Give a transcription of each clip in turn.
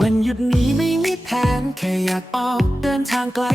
วันหยุดนี้ไม่มีแผนแค่อยากออกเดินทางไกล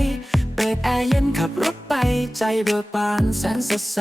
เปิดแอร์เย็นขับรถไปใจเบิกบานแสนสดใส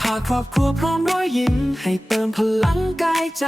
พาครอบครัวพร้อมรอยยิ้ม ให้เติมพลังกายใจ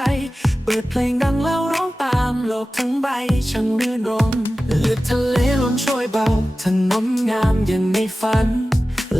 เปิดเพลงดังแล้วร้องตามโลกทั้งใบช่างรื่นรมเลือดทะเลลมช่วยเบาถนนงามอย่างในฝัน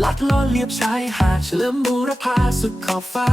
ลัดล้อเลียบชายหาดเฉลิมบูรพาสุดขอบฟ้า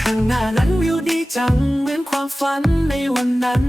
ข้างหน้านั้นวิวดีจัง เหมือนความฝันในวันนั้น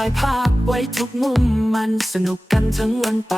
ถ่ายภาพไว้ทุกมุมมันสนุกกันทั้งวันไป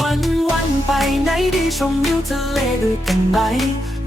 วันวันไปไหนดีชมวิวทะเลด้วยกันไหม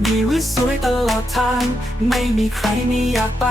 มีวิวสวยตลอดทาง ไม่มีใครไม่อยากไป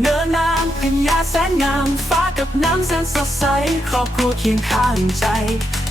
เนินนางเป็นยาแสนงามฟ้ากับน้ำแสนสดใส ครอบครัวเคียงข้างใจ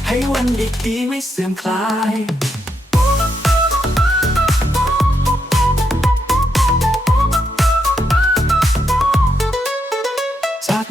ให้วันดีๆไม่เสื่อมคลาย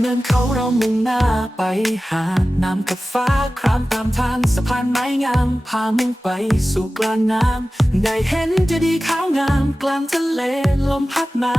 นินเขาเรามุ่งหน้าไปหา น้ำกับฟ้าครามตามทางสะพานไม้งาม พามุ่งไปสู่กลางน้ำได้เห็นเจะดีย์ขาวงาม กลางทะเลลมพัดมา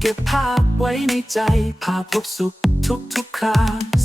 เก็บภาพไว้ในใจภาพบสุขทุกทุกครา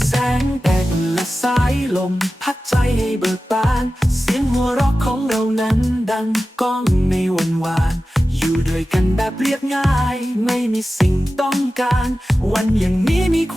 แสงแดดและสายลม พัดใจให้เบิกบาน เสียงหัวเราะของเรานั้นดังก้องในวันวาน อยู่ด้วยกันแบบเรียบง่าย ไม่มีสิ่งต้องการ วันอย่างนี้มีค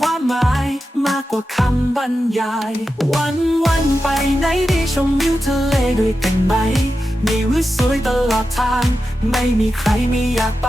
วาม กว่าคำบรรยาย วันวันไปไหนได้ชมวิวทะเลด้วยกันไหม มีวิวสวยตลอดทาง ไม่มีใครไม่อยากไป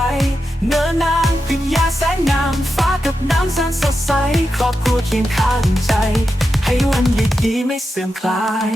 เนินนางพิญญาแสนงาม ฟ้ากับน้ำแสนสดใส ครอบครัวเคียงข้างใจ ให้วันดีๆไม่เสื่อมคลาย